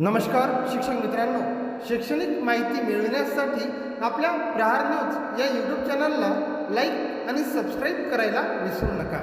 नमस्कार शिक्षक मित्रांनो. शैक्षणिक माहिती मिळविण्यासाठी आपल्या प्रहार न्यूज या यूट्यूब चॅनलला लाईक आणि सबस्क्राईब करायला विसरू नका.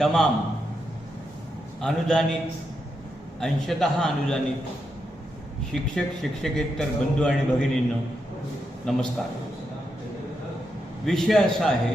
तमाम अनुदानित अंशतः अनुदानित शिक्षक शिक्षकेतर बंधू आणि भगिनींनो नमस्कार. विषय असा आहे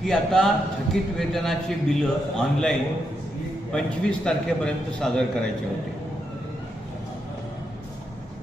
की आता थकीत वेतनाची बिलं ऑनलाईन पंचवीस तारखेपर्यंत सादर करायचे होते.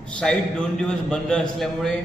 साईट दोन दिवस बंद असल्यामुळे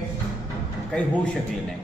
काही होऊ शकले नाही.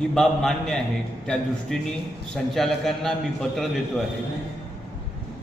ही बाब मान्य आहे. त्या दृष्टीने संचालकांना मी पत्र देतो आहे.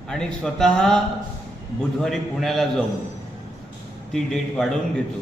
आणि स्वतः बुधवारी पुण्याला जाऊन ती डेट वाढवून घेतो.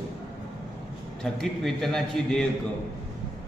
थकीत वेतनाची देयकं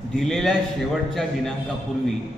दिलेल्या शेवटच्या दिनांकापूर्वी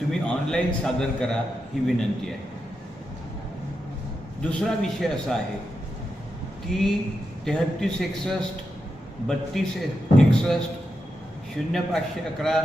तुम्ही ऑनलाईन सादर करा ही विनंती आहे. दुसरा विषय असा आहे की तेहत्तीस एकसष्ट बत्तीस एकसष्ट शून्य पाचशे अकरा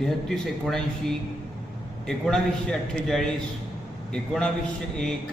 तेहत्तीस एकोणऐंशी एकोणावीसशे अठ्ठेचाळीस एकोणावीसशे एक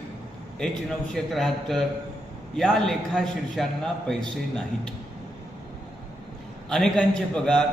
एच नऊशे त्र्याहत्तर या लेखाशीर्षांना पैसे नाहीत. अनेकांचे पगार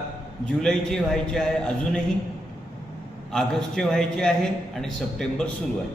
जुलैचे व्हायचे आहे अजूनही. ऑगस्टचे व्हायचे आहे आणि सप्टेंबर सुरू आहे.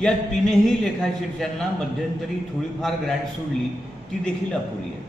या तीनही लेखाशीर्षांना मध्यंतरी थोडीफार ग्रँट सोडली ती देखील अपुरी आहे.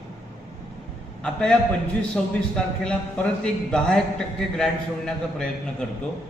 आता या पंचवीस सव्वीस तारखेला परत एक दहा एक टक्के ग्रँट सोडण्याचा प्रयत्न करतो.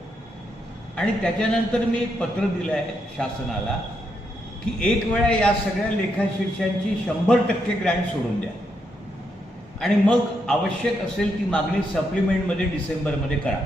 आणि त्याच्यानंतर मी एक पत्र दिलं आहे शासनाला की एक वेळा या सगळ्या लेखाशीर्षांची शंभर टक्के ग्रँट सोडून द्या. आणि मग आवश्यक असेल ती मागणी सप्लिमेंटमध्ये डिसेंबरमध्ये करा.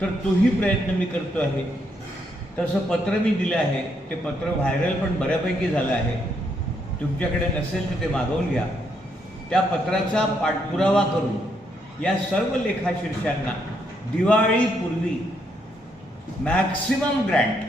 तर तोही प्रयत्न मी करतो आहे. तसं पत्र मी दिलं आहे. ते पत्र व्हायरल पण बऱ्यापैकी झालं आहे. तुमच्याकडे नसेल तर ते मागवून घ्या. त्या पत्राचा पाठपुरावा करून या सर्व लेखाशीर्षांना दिवाळीपूर्वी मॅक्सिमम ग्रँट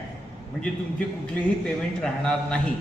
म्हणजे तुमचे कुठलेही पेमेंट राहणार नाही.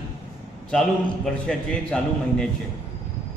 चालू वर्षाचे चालू महिन्याचे.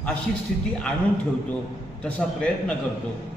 अशी स्थिती आणून ठेवतो तसा प्रयत्न करतो.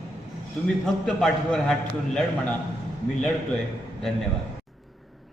तुम्ही फक्त पाठीवर हात ठेवून लढ म्हणा. मी लढतोय. धन्यवाद.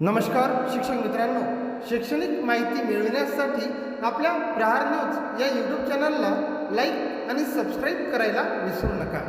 नमस्कार शिक्षक मित्रांनो. शैक्षणिक माहिती मिळविण्यासाठी आपल्या प्रहार न्यूज या यूट्यूब चॅनलला लाईक आणि सबस्क्राईब करायला विसरू नका.